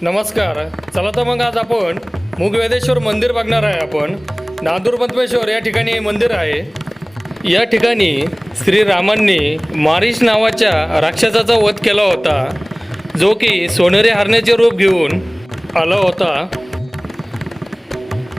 नमस्कार. चला तर मग आज आपण मुगवेदेश्वर मंदिर बघणार आहे आपण. नादूर पद्मेश्वर या ठिकाणी हे मंदिर आहे. या ठिकाणी श्रीरामांनी मारिश नावाच्या राक्षसाचा वध केला होता. जो की सोनेरी हरणाचे रूप घेऊन आला होता.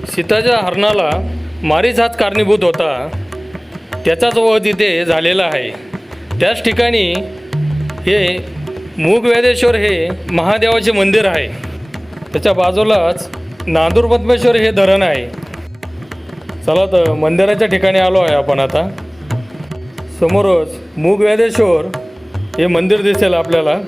सीताच्या हरणाला मारीच हाच कारणीभूत होता. त्याचाच वध इथे झालेला आहे. त्याच ठिकाणी हे मूग हे महादेवाचे मंदिर आहे. त्याच्या बाजूलाच नांदूर पद्मेश्वर हे धरण आहे. चला तर मंदिराच्या ठिकाणी आलो आहे आपण आता. समोरच मूग हे मंदिर दिसेल आपल्याला.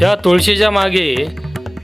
या तुळशीच्या मागे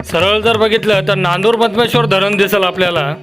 सरळ जर बघितलं तर नांदूर पद्मेश्वर धरण दिसेल आपल्याला.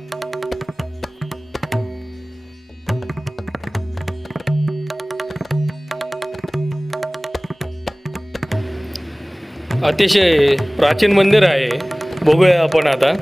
अतिशय प्राचीन मंदिर आहे. बघूया आपण आता.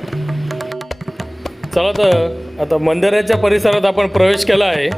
चला तर आता मंदिराच्या परिसरात आपण प्रवेश केला आहे.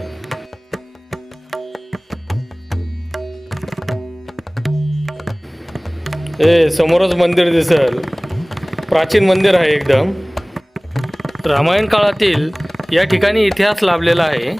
हे समोरच मंदिर दिसल. प्राचीन मंदिर आहे एकदम. रामायण काळातील या ठिकाणी इतिहास लाभलेला आहे.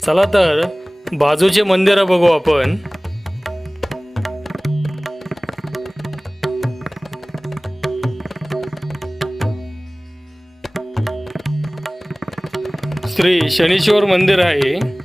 चला तर बाजूचे मंदिर बघू आपण. श्री शनीश्वर मंदिर आहे.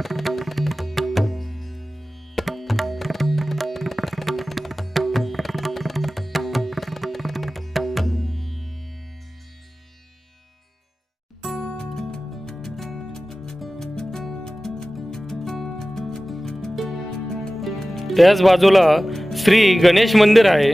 त्याच बाजूला श्री गणेश मंदिर आहे.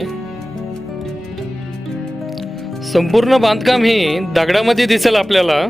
संपूर्ण बांधकाम हे दगडामध्ये दिसेल आपल्याला.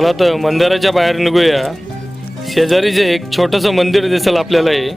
चला तर मंदिराच्या बाहेर निघूया. शेजारीचे एक छोटस मंदिर दिसेल आपल्याला हे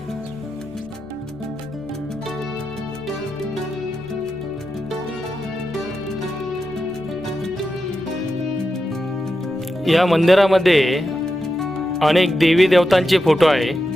या मंदिरामध्ये अनेक देवी देवतांचे फोटो आहे.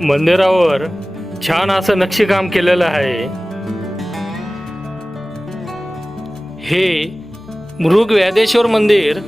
मंदिरावर छान असं नक्षीकाम केलेलं आहे. हे मृग व्याधेश्वर मंदिर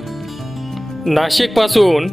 नाशिकपासून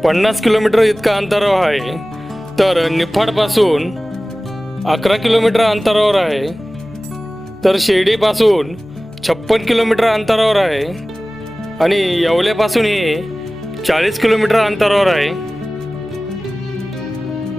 पन्नास किलोमीटर इतका अंतरावर आहे. तर निफाडपासून अकरा किलोमीटर अंतरावर आहे. तर शिर्डीपासून छप्पन किलोमीटर अंतरावर आहे. आणि येवल्यापासून हे चाळीस किलोमीटर अंतरावर आहे.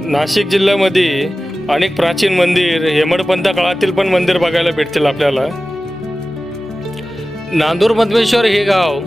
नाशिक जिल्ह्यामध्ये अनेक प्राचीन मंदिर हेमडपंथ काळातील पण मंदिर बघायला भेटतील आपल्याला. नांदूर मधमेश्वर हे गाव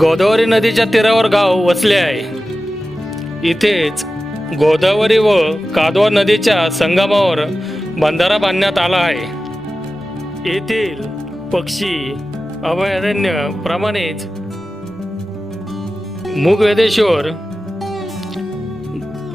गोदावरी नदीच्या तीरावर गाव वसले आहे. इथेच गोदावरी व कादवा नदीच्या संगमावर बंधारा बांधण्यात आला आहे. येथील पक्षी अभयारण्य प्रमाणेच मुगवेदेश्वर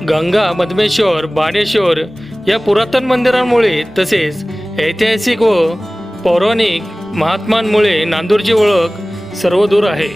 गंगा मधमेश्वर बाणेश्वर या पुरातन मंदिरांमुळे तसेच ऐतिहासिक व पौराणिक महात्मांमुळे नांदूरची ओळख सर्वदूर आहे.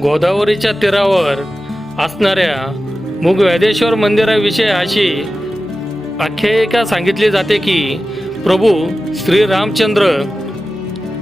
गोदावरीच्या तीरावर असणाऱ्या मुगवेदेश्वर मंदिराविषयी अशी आख्यायिका सांगितली जाते की प्रभू श्री रामचंद्र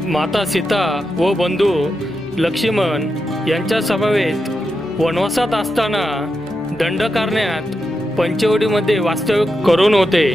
माता सीता व बंधू लक्ष्मण यांच्या समवेत वनवासात असताना दंडकारण्यात पंचवटीमध्ये वास्तव्य करून होते.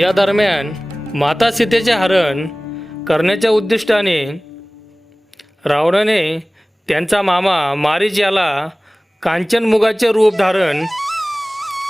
या दरम्यान माता सीतेचे हरण करण्याच्या उद्दिष्टाने रावणाने त्यांचा मामा मारीच याला कांचनमुगाचे रूप धारण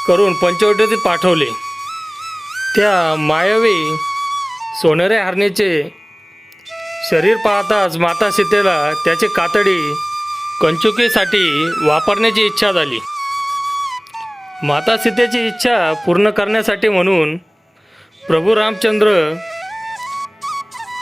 करून पंचवटीत पाठवले. त्या मायावी सोनेरे हरणीचे शरीर पाहताच माता सीतेला त्याची कातडी कंचुकीसाठी वापरण्याची इच्छा झाली. माता सीतेची इच्छा पूर्ण करण्यासाठी म्हणून प्रभू रामचंद्र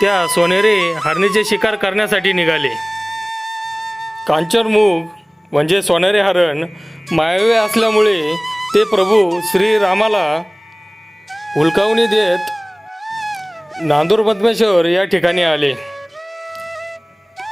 त्या सोनेरी हरणीचे शिकार करण्यासाठी निघाले. कांचनमुग म्हणजे सोनेरे हरण मायावे असल्यामुळे ते प्रभू श्रीरामाला हुलकावणी देत नांदूर पद्मेश्वर या ठिकाणी आले.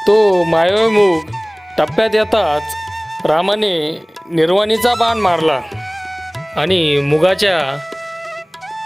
तो मायावे मूग टप्प्यात येताच रामाने निर्वाणीचा बाण मारला आणि मुगाच्या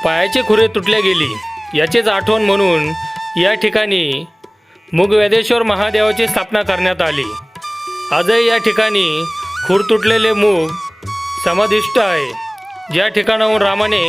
पायाची खुरे तुटल्या गेली. याचीच आठवण म्हणून या ठिकाणी मुगवेदेश्वर महादेवाची स्थापना करण्यात आली. आजही या ठिकाणी खूर तुटलेले मूग समाधिष्ट आहे. ज्या ठिकाणाहून रामाने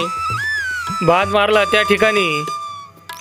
बाण मारला त्या ठिकाणी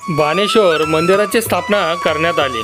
बाणेश्वर मंदिराची स्थापना करण्यात आली.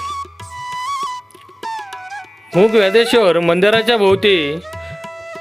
मूग व्याधेश्वर मंदिराच्या भोवती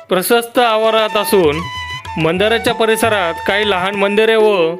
प्रशस्त आवारात असून मंदिराच्या परिसरात काही लहान मंदिरे व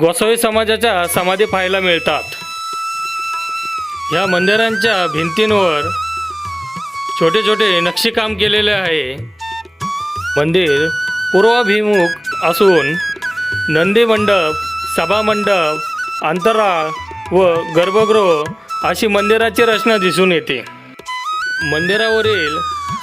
गोसावी समाजाच्या समाधी पाहायला मिळतात. या मंदिरांच्या भिंतींवर छोटे छोटे नक्षीकाम केलेले आहे. मंदिर पूर्वाभिमुख असून नंदी मंडप सभामंडप अंतराळ व गर्भगृह अशी मंदिराची रचना दिसून येते. मंदिरावरील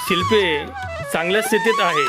शिल्पे चांगल्या स्थितीत आहे.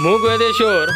मूगवेदेश्वर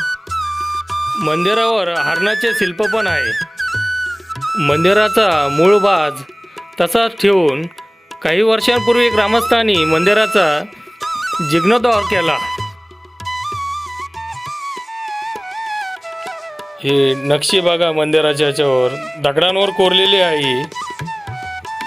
मंदिरावर हरणाचे शिल्प पण आहे. मंदिराचा मूळ बाज तसाच ठेवून काही वर्षांपूर्वी ग्रामस्थांनी मंदिराचा जीर्णोद्धार केला. हे नक्षी बागा मंदिराच्या याच्यावर दगडांवर कोरलेली आहे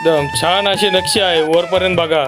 एकदम छान अशी नक्षी आहे वरपर्यंत बघा.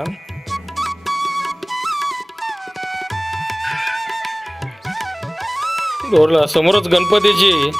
दोरला समोरच गणपतीची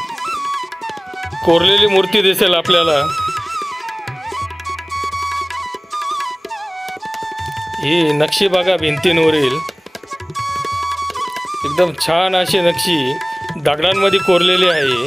कोरलेली मूर्ती दिसेल आपल्याला. ही नक्षी बघा भिंतींवरील. एकदम छान अशी नक्षी दगडांमध्ये कोरलेली आहे.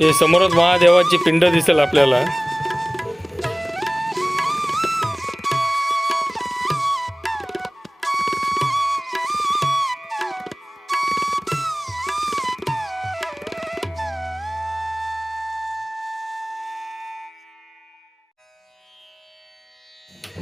हे समोरच महादेवाची पिंड दिसेल आपल्याला.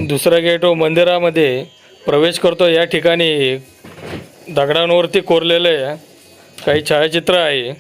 दुसरा गेट व मंदिरामध्ये प्रवेश करतो. या ठिकाणी दगडांवरती कोरलेले काही छायाचित्र आहे.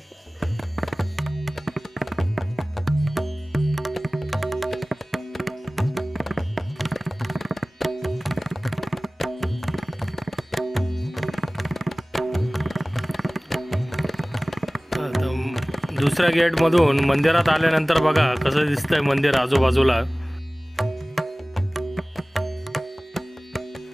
दुसऱ्या गेटमधून मंदिरात आल्यानंतर बघा कसं दिसतंय मंदिर आजूबाजूला.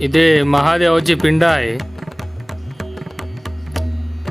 इथे महादेवाची पिंड आहे.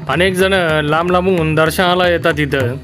अनेक जण लांब लांबून दर्शनाला येतात इथं.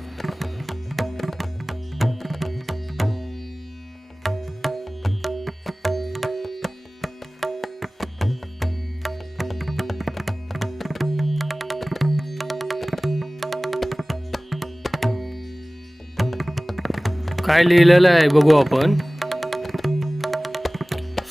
काय लिहिलेलं आहे बघू आपण.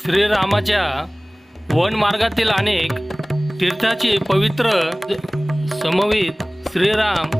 श्रीरामाच्या वन मार्गातील अनेक तीर्थाची पवित्र समवित श्रीराम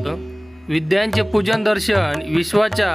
विद्यांचे पूजन दर्शन विश्वाच्या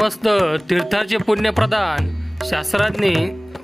मस्त तीर्थाचे पुण्यप्रदान शास्त्रांनी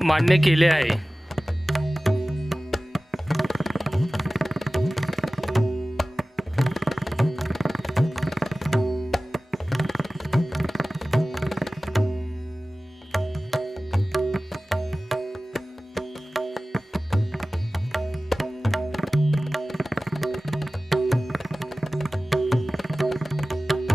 मान्य केले आहे.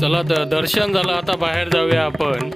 चला तर दर्शन झालं आता बाहेर जाऊया आपण.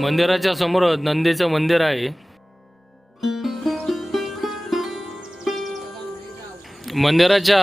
मंदिराच्या समोर नंदीचं मंदिर आहे. मंदिराच्या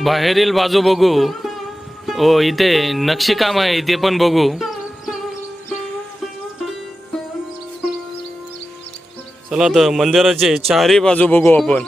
बाहेरील बाजू बघू. ओ इथे नक्षीकाम आहे इथे पण बघू. चला तर मंदिराचे चारही बाजू बघू आपण.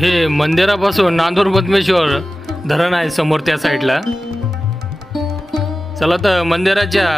हे मंदिरापासून नांदूर पद्मेश्वर धरण आहे समोर त्या साईडला. चला तर मंदिराच्या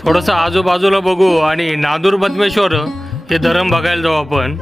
थोडंसं आजूबाजूला बघू आणि नांदूर पद्मेश्वर हे धरण बघायला जाऊ आपण.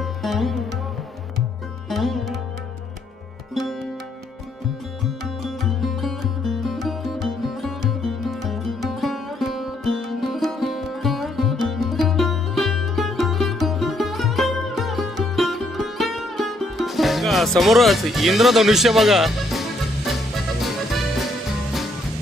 समोरच इंद्रधनुष्य बघा.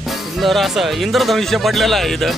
सुंदर असं इंद्रधनुष्य पडलेलं आहे इथं.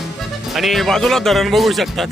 आणि बाजूला धरण बघू शकतात.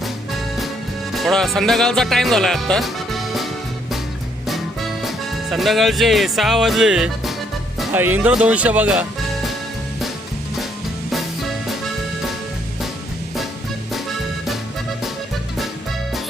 थोडा संध्याकाळचा टाइम झालाय आता संध्याकाळचे सहा वाजले. हा इंद्रधनुष्य बघा.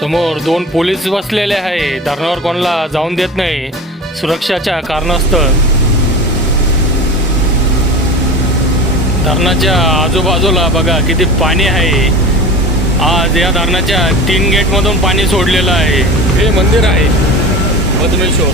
समोर दोन पोलीस बसलेले आहे. धरणावर कोणाला जाऊन देत नाही. सुरक्षाच्या कारणास्तव. धरणाच्या आजूबाजूला बघा किती पाणी आहे. आज या धरणाच्या तीन गेटमधून पाणी सोडलेलं आहे. हे मंदिर आहे. पद्मेश्वर.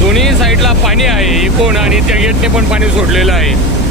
दोन्ही साईडला पाणी आहे. इकोण आणि त्या गेटने पण पाणी सोडलेलं आहे.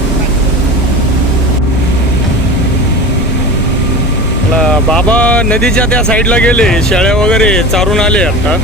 बाबा नदीच्या त्या साईडला गेले शेळ्या वगैरे चारून आले आता.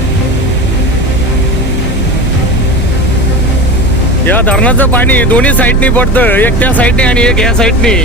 या धरणाचं पाणी दोन्ही साईडनी पडतं एक त्या साईडने आणि एक ह्या साईडनी.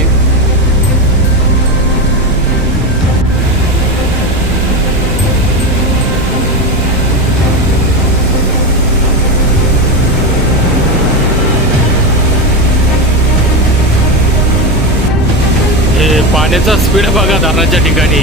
त्याचा स्पीड बघा धरणाच्या ठिकाणी.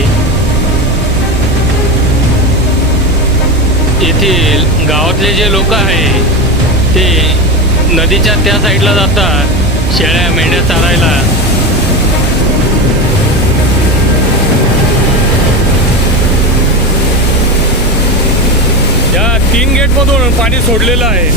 येथील गावातले जे लोक आहे ते नदीच्या त्या साईडला जातात शेळ्या मेंढ्या चारायला. या तीन गेटमधून पाणी सोडलेलं आहे.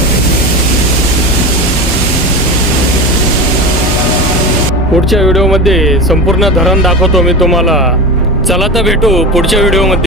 पुढच्या व्हिडिओमध्ये संपूर्ण धरण दाखवतो मी तुम्हाला. चला तर भेटू पुढच्या व्हिडिओमध्ये.